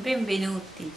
benvenuti.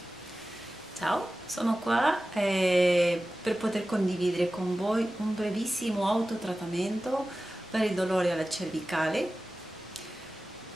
Ciao, sono qua eh, per poter condividere con voi un brevissimo autotrattamento per il dolore alla cervicale.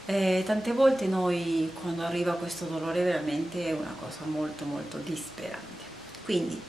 Eh, tante volte noi quando arriva questo dolore veramente è una cosa molto molto disperante. Quindi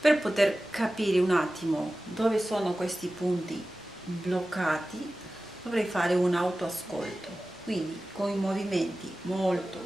per poter capire un attimo dove sono questi punti bloccati dovrei fare un autoascolto quindi con i movimenti molto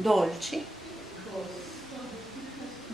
dolci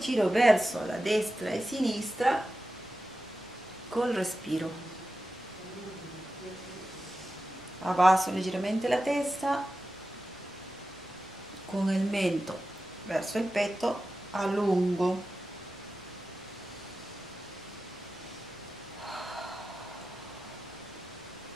giro verso la destra e sinistra col respiro. Abbasso leggermente la testa con il mento verso il petto allungo.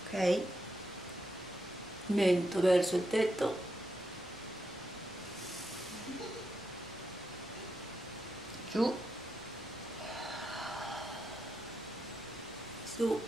Ok. Mento verso il tetto giù su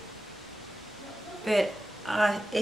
per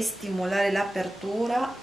stimolare l'apertura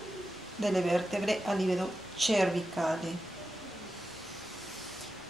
delle vertebre a livello cervicale.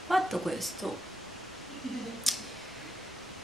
Fatto questo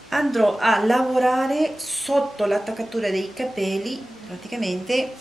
andrò a lavorare sotto l'attaccatura dei capelli praticamente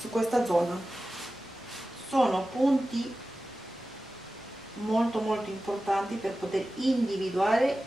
su questa zona. Sono punti molto molto importanti per poter individuare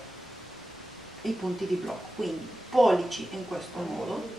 i punti di blocco. Quindi pollici in questo modo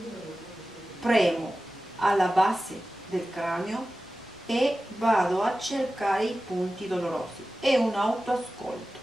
premo alla base del cranio e vado a cercare i punti dolorosi. È un autoascolto.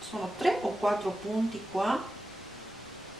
Sono tre o quattro punti qua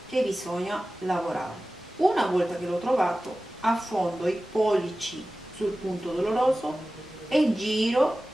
che bisogna lavorare. Una volta che l'ho trovato affondo i pollici sul punto doloroso e giro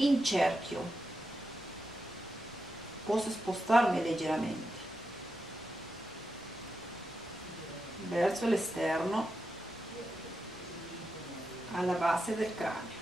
in cerchio posso spostarmi leggermente verso l'esterno alla base del cranio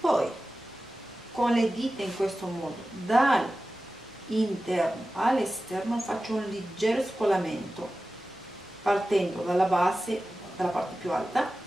poi con le dita in questo modo dall'interno all'esterno faccio un leggero scolamento partendo dalla base dalla parte più alta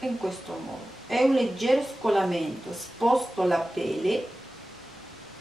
in questo modo. È un leggero scolamento sposto la pelle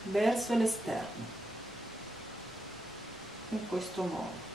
verso l'esterno in questo modo.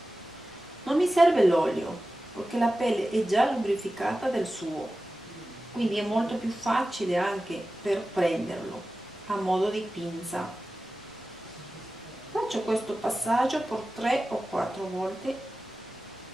Non mi serve l'olio perché la pelle è già lubrificata del suo quindi è molto più facile anche per prenderlo a modo di pinza. Faccio questo passaggio per 3 o 4 volte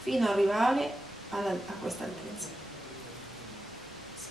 fino ad arrivare a questa altezza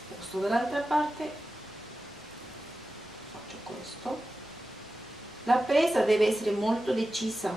sposto dall'altra parte. Faccio questo. La presa deve essere molto decisa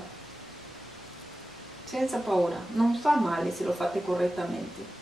senza paura. Non fa male se lo fate correttamente.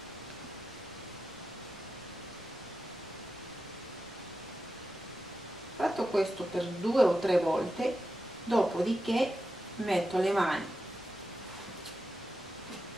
Fatto questo per due o tre volte dopodiché metto le mani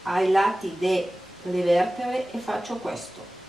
ai lati delle vertebre e faccio questo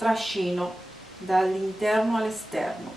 trascino dall'interno all'esterno.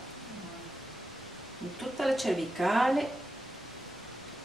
In tutta la cervicale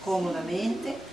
comodamente.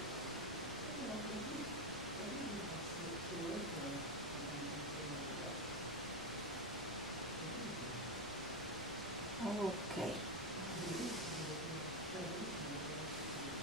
Ok.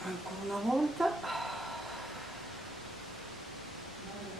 Ancora una volta.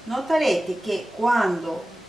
Noterete che quando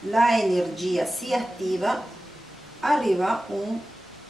la energia si attiva arriva un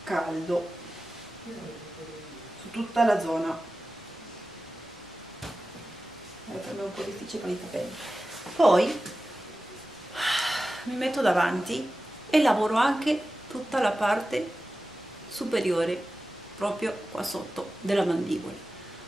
caldo su tutta la zona. È un po' difficile con i capelli. Poi mi metto davanti e lavoro anche tutta la parte superiore proprio qua sotto della mandibola.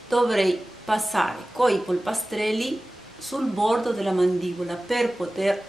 Dovrei passare con i polpastrelli sul bordo della mandibola per poter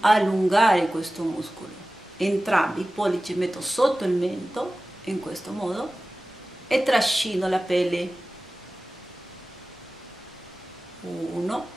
allungare questo muscolo. Entrambi i pollici metto sotto il mento in questo modo e trascino la pelle. Uno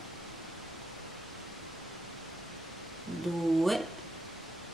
due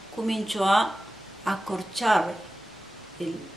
comincio a accorciare il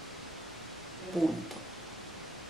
punto.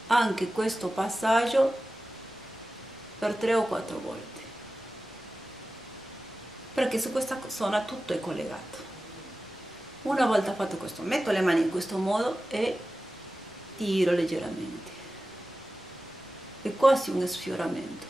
Anche questo passaggio per 3 o 4 volte perché su questa zona tutto è collegato. Una volta fatto questo metto le mani in questo modo e tiro leggermente. È quasi un sfioramento.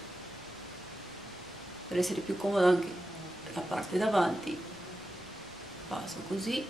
Per essere più comodo anche la parte davanti passo così.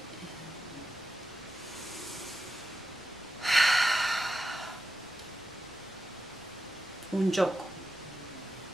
Un gioco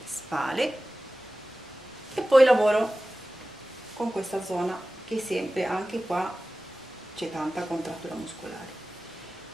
spalle e poi lavoro con questa zona che sempre anche qua c'è tanta contrattura muscolare.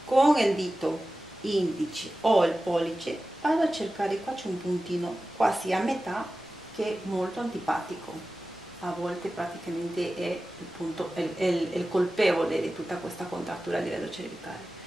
Con il dito indice o il pollice vado a cercare qua c'è un puntino quasi a metà che è molto antipatico. A volte praticamente è il, punto, è, è, è il colpevole di tutta questa contrattura a livello cervicale.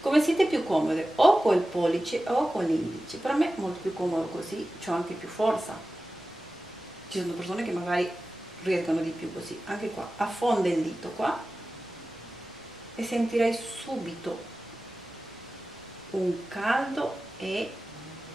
Come siete più comode? O col pollice o con l'indice per me è molto più comodo così ho anche più forza. Ci sono persone che magari riescono di più così. Anche qua affonda il dito qua e sentirei subito un caldo e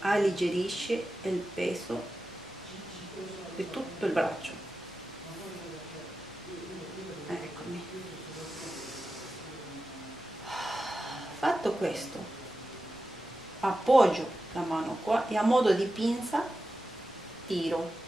alleggerisce il peso di tutto il braccio. Fatto questo appoggio la mano qua e a modo di pinza tiro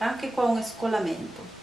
anche qua un scolamento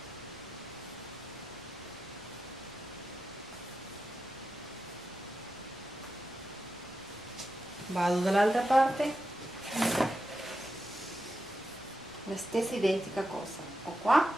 vado dall'altra parte. La stessa identica cosa. O qua.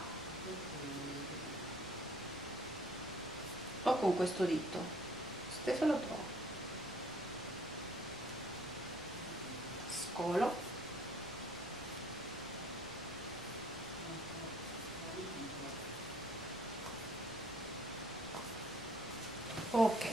O con questo dito. Stesso lo trovo. Scolo ok.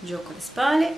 Gioco le spalle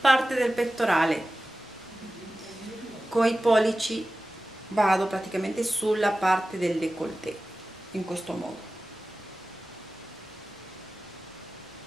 parte del pettorale. Con i pollici vado praticamente sulla parte del décolleté in questo modo.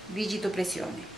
Vigito pressione.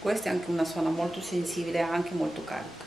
Questa è anche una zona molto sensibile anche molto carica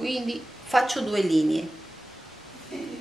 quindi faccio due linee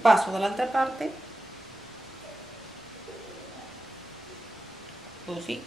passo dall'altra parte. Così.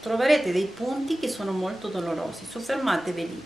Troverete dei punti che sono molto dolorosi, soffermatevi lì.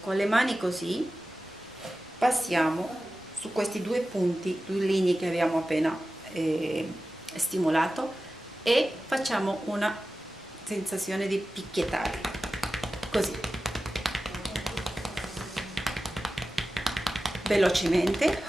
Con le mani così passiamo su questi due punti, due linee che abbiamo appena eh, stimolato e facciamo una sensazione di picchiettare, così. Velocemente.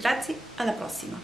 Grazie, alla prossima!